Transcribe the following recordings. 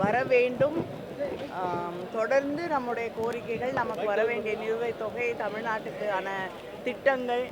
வர வேண்டும் தொடர்ந்து நம்முடைய கோரிக்கைகள் நமக்கு வர வேண்டிய நிலுவைத் தொகை தமிழ்நாட்டுக்கான திட்டங்கள்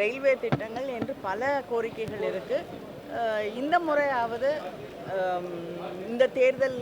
ரயில்வே திட்டங்கள் என்று பல கோரிக்கைகள் இருக்குது இந்த முறையாவது இந்த தேர்தல்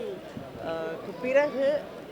பிறகு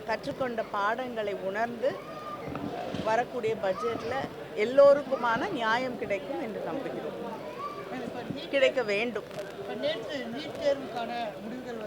கற்றுக்கொண்ட பாடங்களை உணர்ந்து வரக்கூடிய பட்ஜெட்டில் எல்லோருக்குமான நியாயம் கிடைக்கும் என்று நம்புகிறோம். கிடைக்க வேண்டும். நேற்று நீட் தேர்வுக்கான முடிவுகள்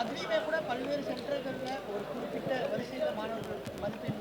அதுலேயுமே கூட பல்வேறு சென்டர்களில் ஒரு குறிப்பிட்ட வரிசையில் மாணவர்கள் மதிப்பெண்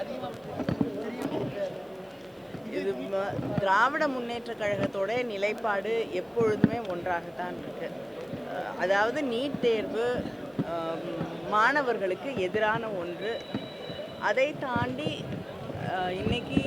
அதிகமாக தெரிய இது திராவிட முன்னேற்ற கழகத்தோட நிலைப்பாடு எப்பொழுதுமே ஒன்றாகத்தான் இருக்கு. அதாவது நீட் தேர்வு மாணவர்களுக்கு எதிரான ஒன்று. அதை தாண்டி இன்னைக்கு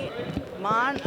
மான்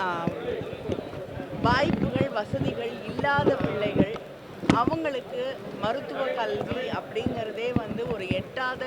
வாய்ப்புகள் வசதிகள் இல்லாத பிள்ளைகள் அவங்களுக்கு மருத்துவ கல்வி அப்படிங்கிறதே வந்து ஒரு எட்டாத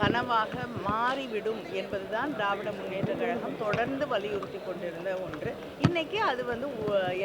கனவாக மாறிவிடும் என்பதுதான் திராவிட முன்னேற்ற கழகம் தொடர்ந்து வலியுறுத்தி கொண்டிருந்த ஒன்று. இன்னைக்கு அது வந்து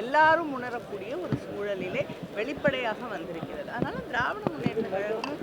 எல்லாரும் உணரக்கூடிய ஒரு சூழலிலே வெளிப்படையாக வந்திருக்கிறது. அதனால திராவிட முன்னேற்ற கழகமும்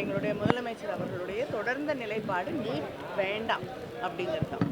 எங்களுடைய முதலமைச்சர் அவர்களுடைய தொடர்ந்த நிலைப்பாடு நீட் வேண்டாம் அப்படிங்கிறது தான்.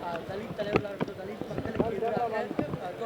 இப்போ தலித் தலைவர்களாக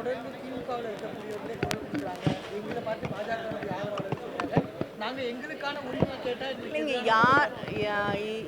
தொடர்ந்து திமுகவில் இருக்கக்கூடியவர்களே கொடுக்குறாங்க எங்களை பார்த்து பாஜக ஆதரவாளர்கள் சொல்றாங்க. நாங்கள் எங்களுக்கான உரிமை கேட்டால் இல்லைங்க யார்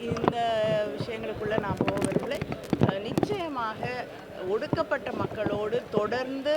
இந்த விஷயங்களுக்குள்ள நான் போக விரும்பலை நிச்சயமாக ஒடுக்கப்பட்ட மக்களோடு தொடர்ந்து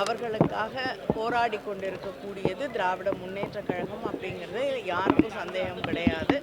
அவர்களுக்காக போராடி கொண்டிருக்கக்கூடியது திராவிட முன்னேற்ற கழகம் அப்படிங்கிறது யாருக்கும் சந்தேகம் கிடையாது.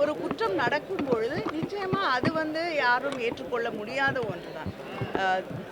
ஒரு குற்றம் நடக்கும் பொழுது நிச்சயமாக அது வந்து யாரும் ஏற்றுக்கொள்ள முடியாத ஒன்று தான்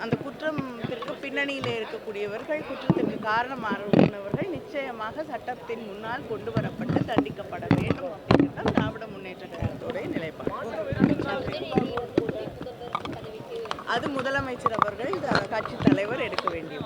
அந்த குற்றத்திற்கு பின்னணியில் இருக்கக்கூடியவர்கள் குற்றத்திற்கு காரணமானவர்கள் நிச்சயமாக சட்டத்தின் முன்னால் கொண்டு வரப்பட்டு தண்டிக்கப்பட வேண்டும் அப்படிங்கிறது திராவிட முன்னேற்ற கழகத்துடைய நிலைப்பாடு. அது முதலமைச்சர் அவர்கள் கட்சி தலைவர் எடுக்க வேண்டிய